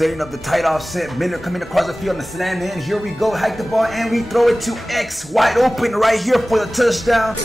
setting up the tight offset. Miller coming across the field and the slant in. Here we go, hike the ball, and we throw it to X. Wide open right here for the touchdown.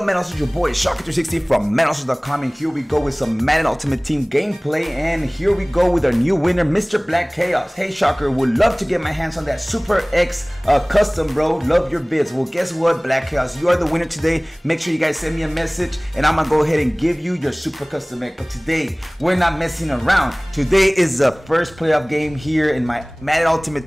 Up, man? Also, your boy Shocker360 from MaddenAllstars.com, and here we go with some Madden Ultimate Team gameplay. And here we go with our new winner, Mr. Black Chaos. Hey, Shocker, would love to get my hands on that Super X uh, custom, bro. Love your bids. Well, guess what, Black Chaos? You are the winner today. Make sure you guys send me a message, and I'm gonna go ahead and give you your Super Custom X. But today, we're not messing around. Today is the first playoff game here in my Madden Ultimate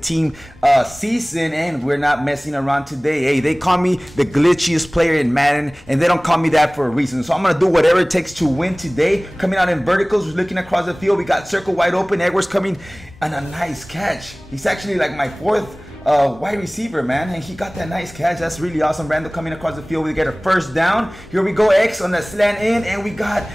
Team uh, season, and we're not messing around today. Hey, they call me the glitchiest player in Madden and they don't call me that for a reason. So I'm gonna do whatever it takes to win today. Coming out in verticals, looking across the field. We got circle wide open. Edwards coming and a nice catch. He's actually like my fourth uh, wide receiver, man, and he got that nice catch. That's really awesome. Randall coming across the field. We get a first down. Here we go, X on the slant in, and we got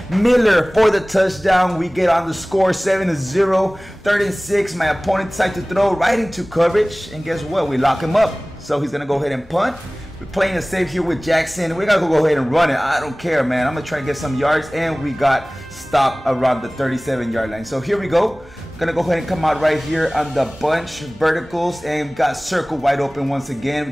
Miller for the touchdown. We get on the score, 7 to 0. Third and six. My opponent decides to throw right into coverage, and guess what? We lock him up. So he's gonna go ahead and punt. We're playing it safe here with Jackson. We gotta go ahead and run it. I don't care, man. I'm gonna try and get some yards, and we got stopped around the 37 yard line. So here we go. Gonna go ahead and come out right here on the bunch verticals and got circle wide open once again. We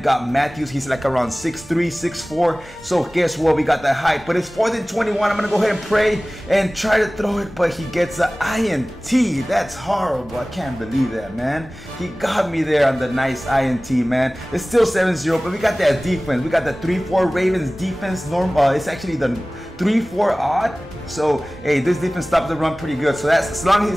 got Matthews, he's like around 6'3, 6'4. So guess what? We got the height, but it's 4th and 21. I'm gonna go ahead and pray and try to throw it, but he gets an INT. That's horrible. I can't believe that, man. He got me there on the nice INT, man. It's still 7-0, but we got that defense. We got the 3-4 Ravens defense. Normal. Uh, it's actually the 3-4 odd. So, hey, this defense stopped the run pretty good. So that's as long as he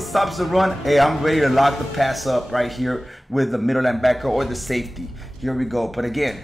stops the run, hey, I'm ready to lock the pass up right here with the middle linebacker or the safety. Here we go. But again,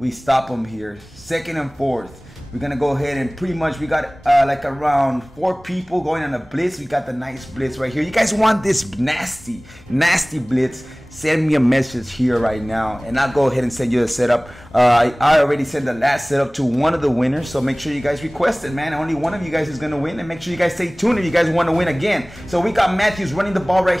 we stop them here. Second and fourth. We're gonna go ahead and pretty much we got uh, like around four people going on a blitz. We got the nice blitz right here. You guys want this nasty, nasty blitz? Send me a message here right now, and I'll go ahead and send you the setup. Uh, I already sent the last setup to one of the winners, so make sure you guys request it, man. Only one of you guys is gonna win, and make sure you guys stay tuned if you guys want to win again. So we got Matthews running the ball right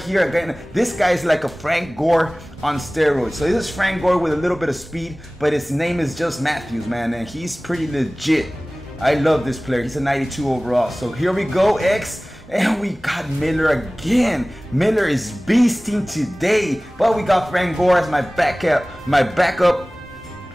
here again. This guy is like a Frank Gore on steroids. So this is Frank Gore with a little bit of speed, but his name is just Matthews, man, and he's pretty legit. I love this player. He's a 92 overall. So here we go, X. And we got Miller again. Miller is beasting today. But we got Frank Gore as my backup, my backup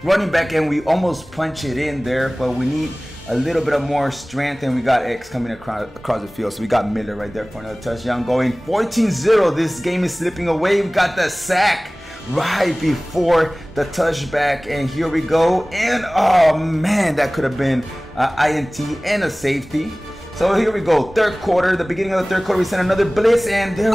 running back, and we almost punch it in there, but we need a little bit of more strength, and we got X coming across, across the field. So we got Miller right there for another touchdown going 14-0. This game is slipping away. We got the sack right before the touchback, and here we go. And oh man, that could have been uh, INT and a safety. So here we go, third quarter, the beginning of the third quarter, we sent another blitz, and there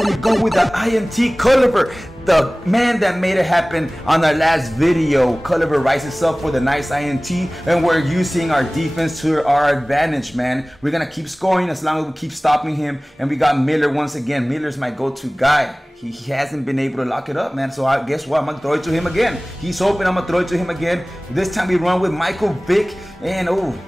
we go with the INT Culliver, the man that made it happen on our last video. Culliver rises up for the nice INT, and we're using our defense to our advantage, man. We're gonna keep scoring as long as we keep stopping him, and we got Miller once again. Miller's my go-to guy. He, hasn't been able to lock it up, man. So I guess what? I'm gonna throw it to him again. He's hoping I'm gonna throw it to him again. This time we run with Michael Vick, and oh,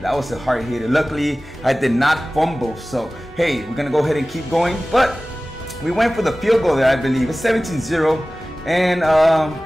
that was a hard hit. Luckily, I did not fumble. So, hey, we're going to go ahead and keep going. But we went for the field goal there, I believe. It's 17-0. And um,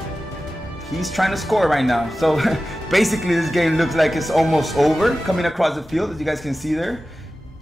he's trying to score right now. So, basically, this game looks like it's almost over. Coming across the field, as you guys can see there.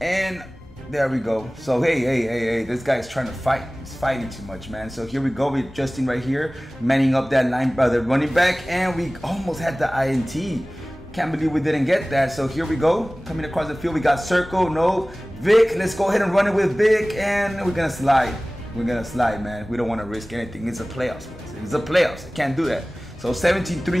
And there we go. So, hey, hey, hey, hey, this guy's trying to fight. He's fighting too much, man. So, here we go. We're adjusting right here. Manning up that line, the running back. And we almost had the INT. Can't believe we didn't get that. So here we go. Coming across the field, we got Circle, no. Vick, let's go ahead and run it with Vick. And we're going to slide. We're to slide, man. We don't want to risk anything. It's a playoffs. It's a playoffs. I can't do that. So 17-3,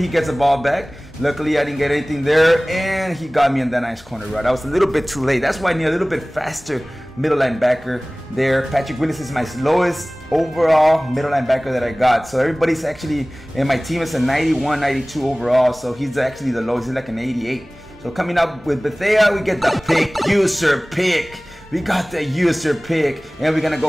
he gets the ball back. Luckily, I didn't get anything there, and he got me in that nice corner right. I was a little bit too late. That's why I need a little bit faster middle linebacker there. Patrick Willis is my lowest overall middle linebacker that I got. So everybody's actually, in my team is a 91, 92 overall. So he's actually the lowest. He's like an 88. So coming up with Bethea, we get the pick, user pick. We got the user pick, and we're gonna go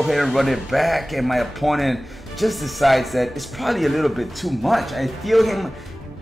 ahead and run it back. And my opponent just decides that it's probably a little bit too much. I feel him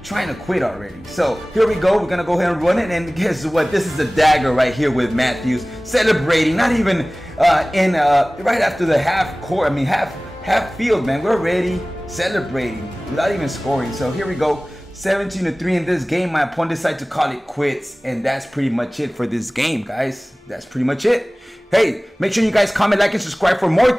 trying to quit already. So here we go. We're gonna go ahead and run it. And guess what? This is a dagger right here with Matthews celebrating. Not even uh, in uh, right after the half court. I mean half half field, man. We're ready celebrating without even scoring. So here we go. 17 to 3 in this game. My opponent decided to call it quits, and that's pretty much it for this game, guys. That's pretty much it. Hey, make sure you guys comment, like, and subscribe for more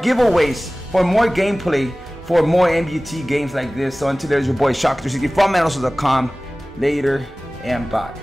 giveaways, for more gameplay, for more MUT games like this. So until there's your boy Shocker360 from MaddenAllstars.com. Later and bye.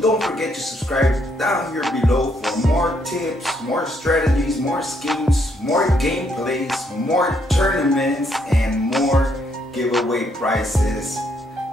Don't forget to subscribe down here below for more tips, more strategies, more schemes, more gameplays, more tournaments, and more giveaway prizes.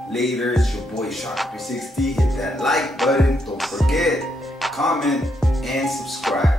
Later, it's your boy Shocker360. Hit that like button. Don't forget, comment, and subscribe.